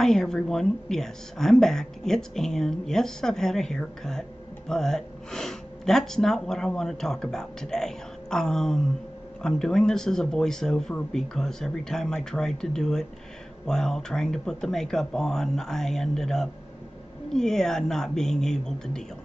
Hi everyone. Yes, I'm back. It's Aynne. Yes, I've had a haircut, but that's not what I want to talk about today. Um, I'm doing this as a voiceover because every time I tried to do it while trying to put the makeup on, I ended up, yeah, not being able to deal.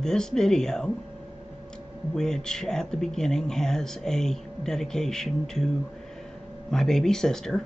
This video, which at the beginning has a dedication to my baby sister,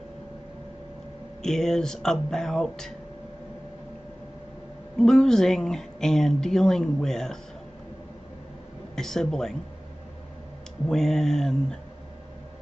is about losing and dealing with a sibling when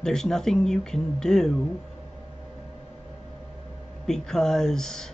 there's nothing you can do because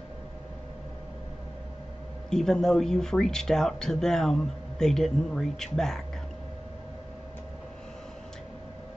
even though you've reached out to them, they didn't reach back.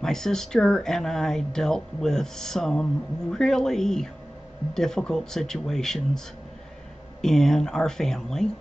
My sister and I dealt with some really difficult situations in our family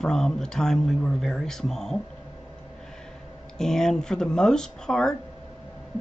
from the time we were very small. And for the most part,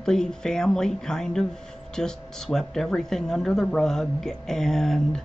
the family kind of just swept everything under the rug and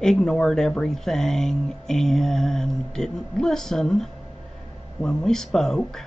ignored everything and didn't listen when we spoke.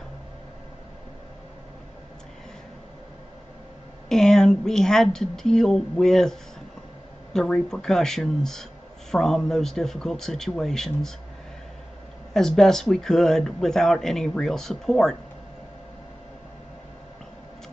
And we had to deal with the repercussions from those difficult situations as best we could without any real support.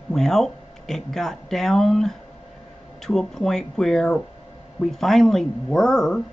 Well, it got down to a point where we finally were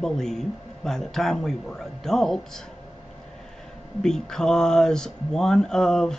believed by the time we were adults because one of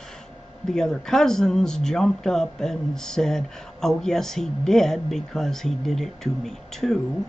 the other cousins jumped up and said, Oh, yes, he did because he did it to me too.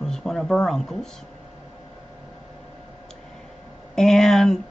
It was one of our uncles. And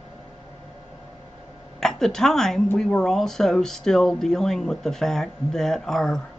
at the time, we were also still dealing with the fact that our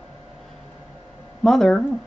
mother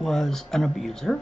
was an abuser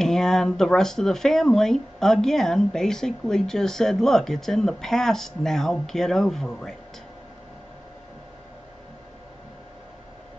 And the rest of the family, again, basically just said, look, it's in the past now, get over it.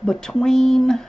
Between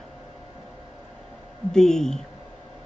the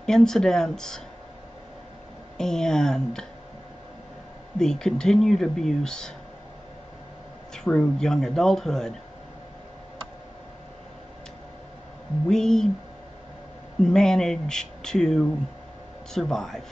incidents and the continued abuse through young adulthood, we managed to survive.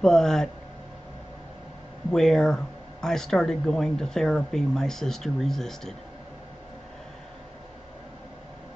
But where I started going to therapy, my sister resisted.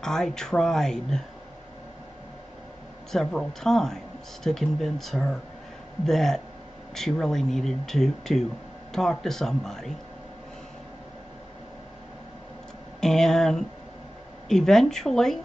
I tried several times to convince her that she really needed to, to talk to somebody. And eventually,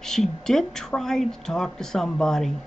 she did try to talk to somebody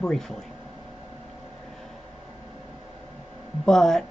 briefly. But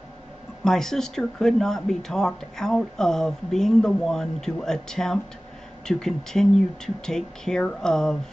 my sister could not be talked out of being the one to attempt to continue to take care of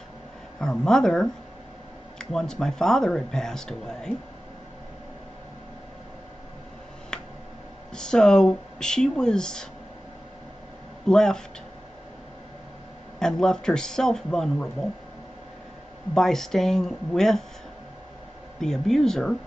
our mother once my father had passed away. So she was left and left herself vulnerable by staying with the abuser,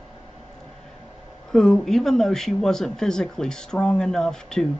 who, even though she wasn't physically strong enough to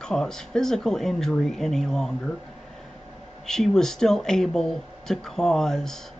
cause physical injury any longer, she was still able to cause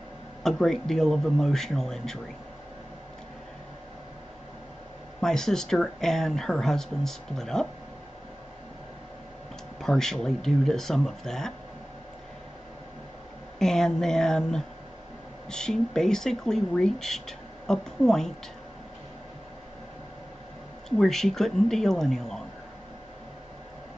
a great deal of emotional injury. My sister and her husband split up, partially due to some of that. And then she basically reached a point where she couldn't deal any longer.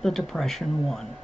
The depression won.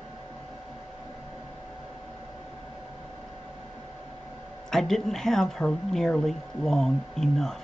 I didn't have her nearly long enough.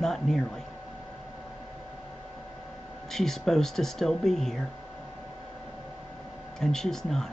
Not nearly. She's supposed to still be here and she's not.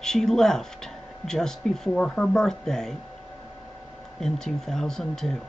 She left just before her birthday in 2002.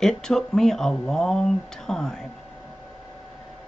It took me a long time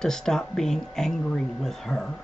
to stop being angry with her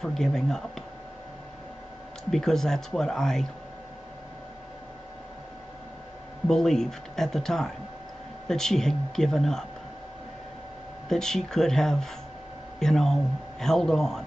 for giving up because that's what I believed at the time that she had given up, that she could have, you know, held on.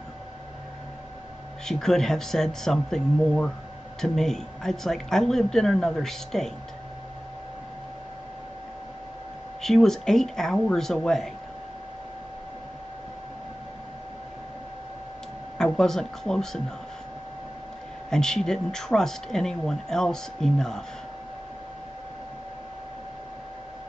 She could have said something more to me. It's like I lived in another state. She was eight hours away. I wasn't close enough. And she didn't trust anyone else enough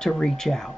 to reach out.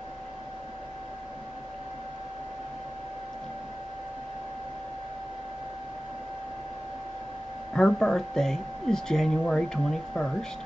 Her birthday is January 21st.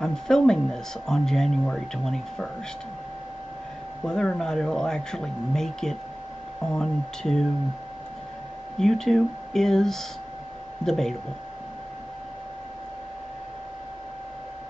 I'm filming this on January 21st. Whether or not it'll actually make it onto YouTube is debatable.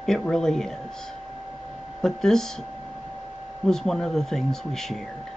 It really is. But this was one of the things we shared.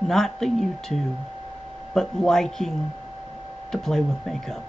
Not the YouTube, but liking to play with makeup.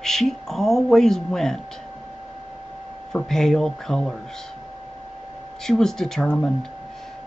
She always went for pale colors. She was determined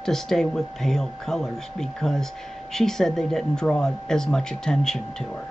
to stay with pale colors because she said they didn't draw as much attention to her.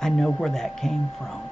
I know where that came from.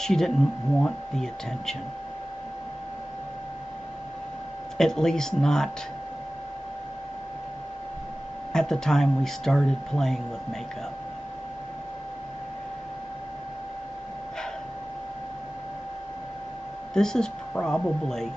She didn't want the attention. At least not at the time we started playing with makeup. This is probably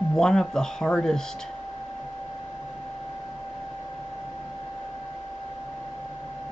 one of the hardest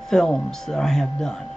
films that I have done.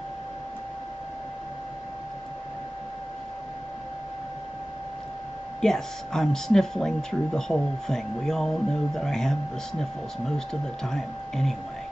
Yes, I'm sniffling through the whole thing. We all know that I have the sniffles most of the time anyway.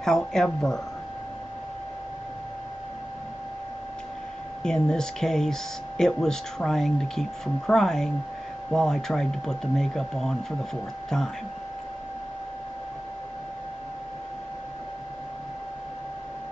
However, in this case, it was trying to keep from crying while I tried to put the makeup on for the fourth time.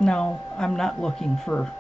No, I'm not looking for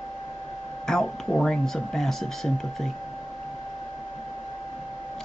outpourings of massive sympathy.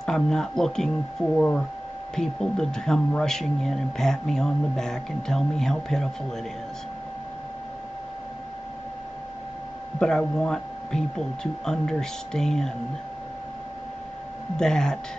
I'm not looking for people to come rushing in and pat me on the back and tell me how pitiful it is. But I want people to understand that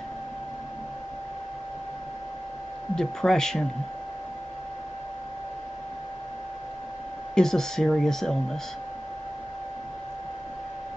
depression is a serious illness.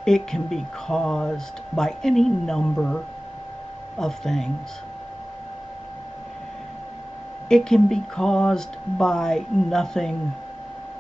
It can be caused by any number of things. It can be caused by nothing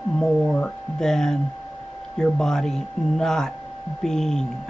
more than your body not being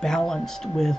balanced with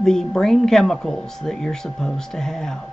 the brain chemicals that you're supposed to have.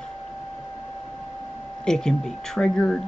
It can be triggered.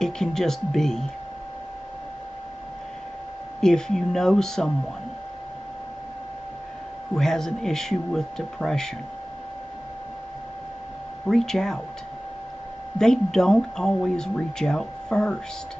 It can just be. If you know someone who has an issue with depression, reach out. They don't always reach out first.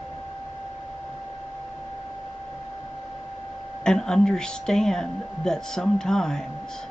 And understand that sometimes,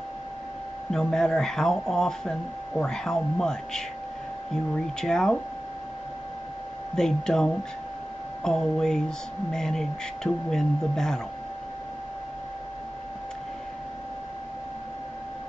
no matter how often or how much you reach out, they don't always manage to win the battle.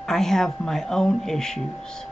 I have my own issues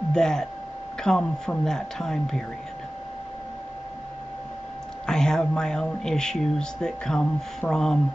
that come from that time period. I have my own issues that come from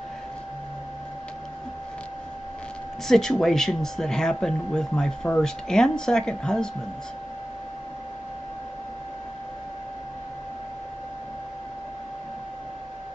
situations that happened with my first and second husbands.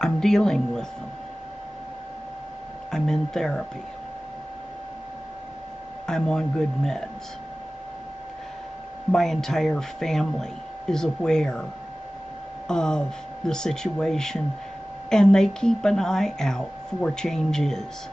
I'm dealing with them. I'm in therapy. I'm on good meds. My entire family is aware of the situation and they keep an eye out for changes.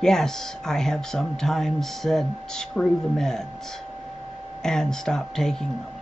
Yes, I have sometimes said screw the meds and stop taking them.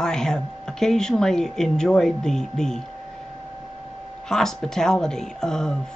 I have occasionally enjoyed the the hospitality of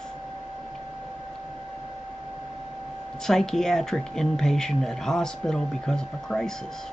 psychiatric inpatient at hospital because of a crisis.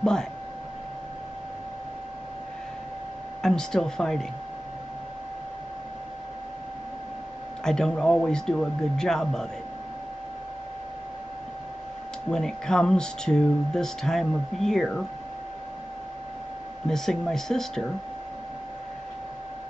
But I'm still fighting. I don't always do a good job of it. When it comes to this time of year, missing my sister,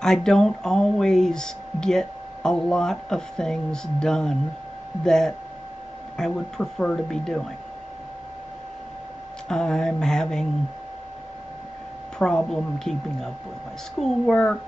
I don't always get a lot of things done that I would prefer to be doing. I'm having problem keeping up with my schoolwork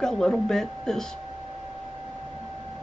a little bit this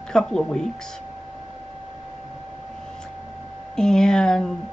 couple of weeks. And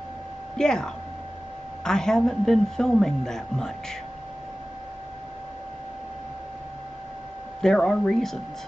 yeah, I haven't been filming that much. There are reasons.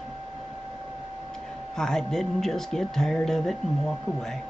I didn't just get tired of it and walk away.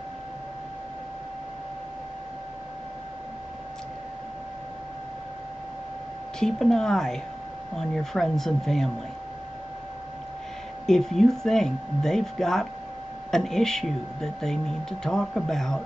Keep an eye on your friends and family. If you think they've got an issue that they need to talk about,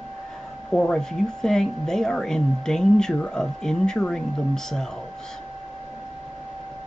or if you think they are in danger of injuring themselves,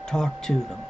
talk to them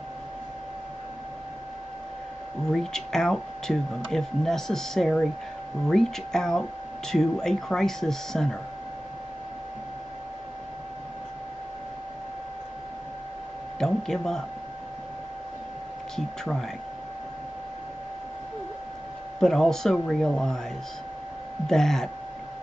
reach out to them. If necessary, reach out to a crisis center. Don't give up. Keep trying. But also realize that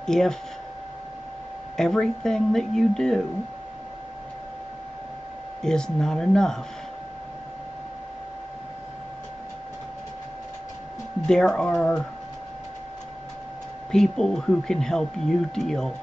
if everything that you do is not enough, there are people who can help you deal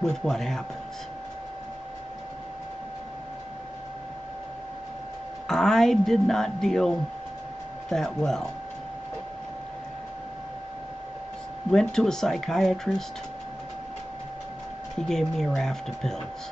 with what happens. I did not deal that well. Went to a psychiatrist. He gave me a raft of pills.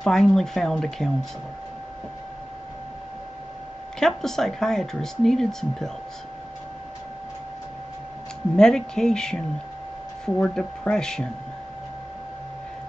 Finally found a counselor kept the psychiatrist, needed some pills. Medication for depression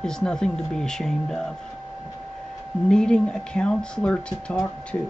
is nothing to be ashamed of. Needing a counselor to talk to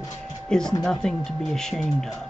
is nothing to be ashamed of.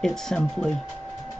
It simply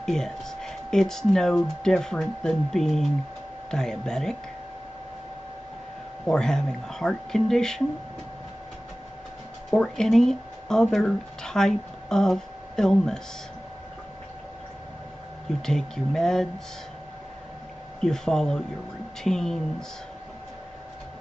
is. It's no different than being diabetic or having a heart condition or any other type of illness. You take your meds, you follow your routines,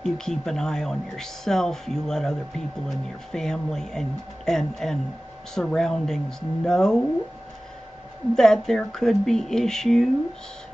you keep an eye on yourself, you let other people in your family and and and surroundings know that there could be issues.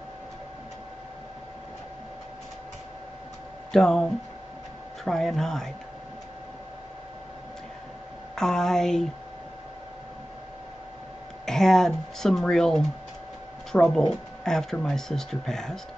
Don't try and hide. I had some real trouble after my sister passed.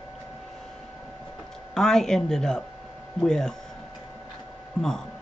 I ended up with mom.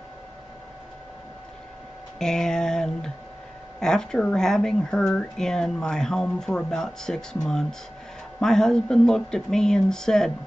And after having her in my home for about six months, my husband looked at me and said,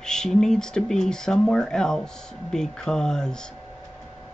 She needs to be somewhere else because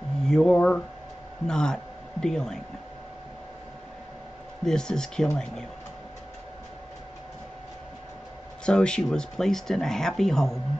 you're not dealing. This is killing you. So she was placed in a happy home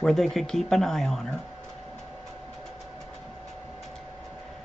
where they could keep an eye on her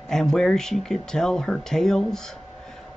and where she could tell her tales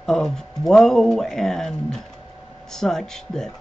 of woe and such that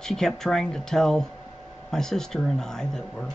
she kept trying to tell my sister and I that were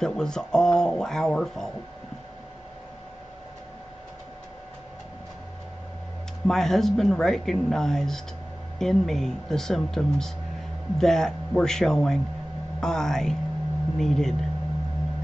that was all our fault. My husband recognized in me the symptoms that were showing I needed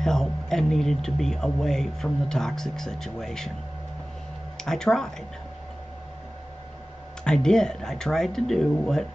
help and needed to be away from the toxic situation. I tried. I did. I tried to do what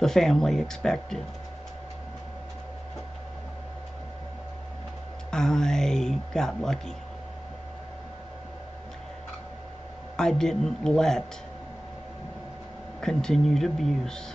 the family expected. I got lucky. I didn't let continued abuse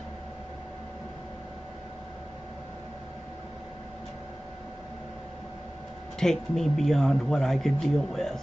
take me beyond what I could deal with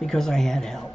because I had help.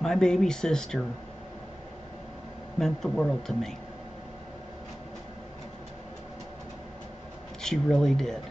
My baby sister meant the world to me. She really did.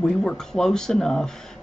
We were close enough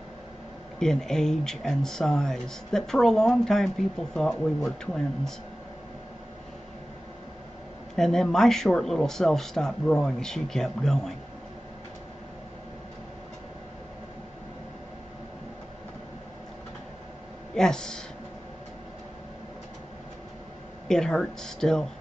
in age and size that for a long time people thought we were twins. And then my short little self stopped growing and she kept going. Yes, it hurts still.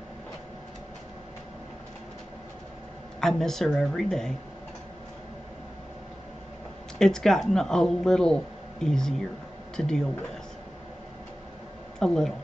I miss her every day. It's gotten a little easier to deal with. A little.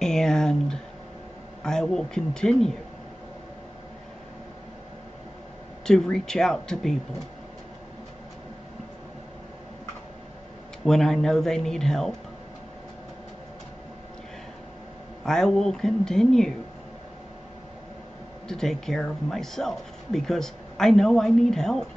And I will continue to reach out to people when I know they need help. I will continue take care of myself because I know I need help.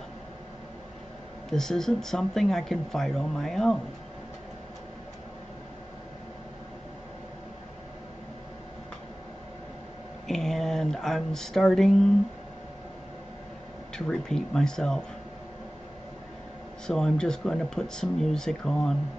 This isn't something I can fight on my own. And I'm starting to repeat myself. So I'm just going to put some music on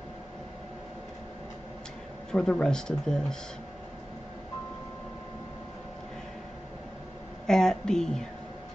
for the rest of this. At the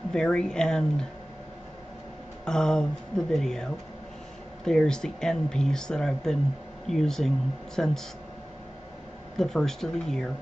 very end of the video, there's the end piece that I've been using since the first of the year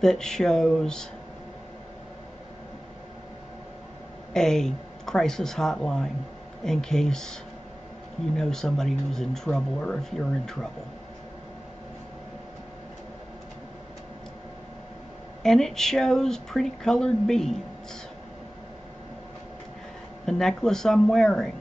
that shows a crisis hotline in case you know somebody who's in trouble or if you're in trouble. And it shows pretty colored beads. The necklace I'm wearing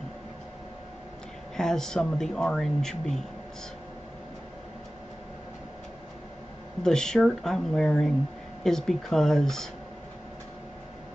has some of the orange beads. The shirt I'm wearing is because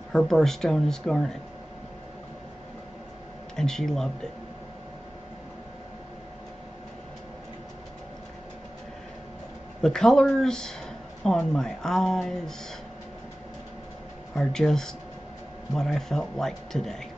her birthstone is garnet and she loved it. The colors on my eyes are just what I felt like today.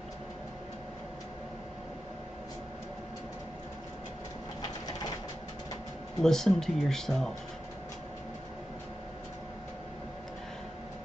Listen to yourself.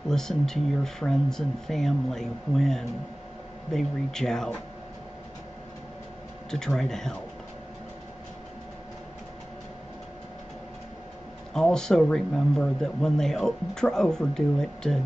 Listen to your friends and family when they reach out to try to help. Also remember that when they overdo it, to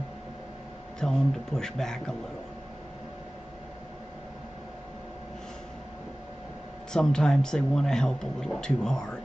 tell them to push back a little. Sometimes they want to help a little too hard.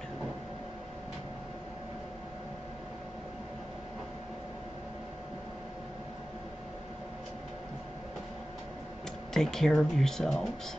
Take care of yourselves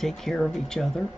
take care of each other.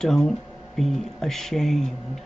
Don't be ashamed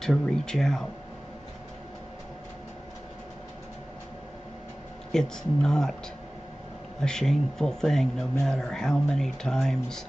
to reach out. It's not a shameful thing, no matter how many times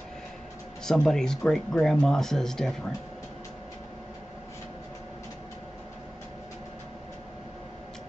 somebody's great grandma says different.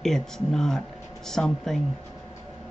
It's not something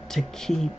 to keep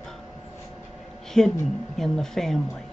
hidden in the family.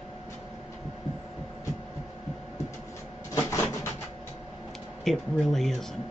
It really isn't.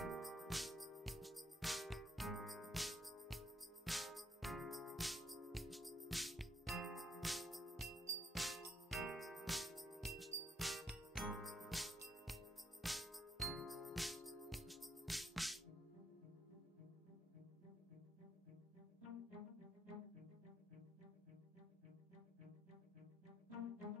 thank you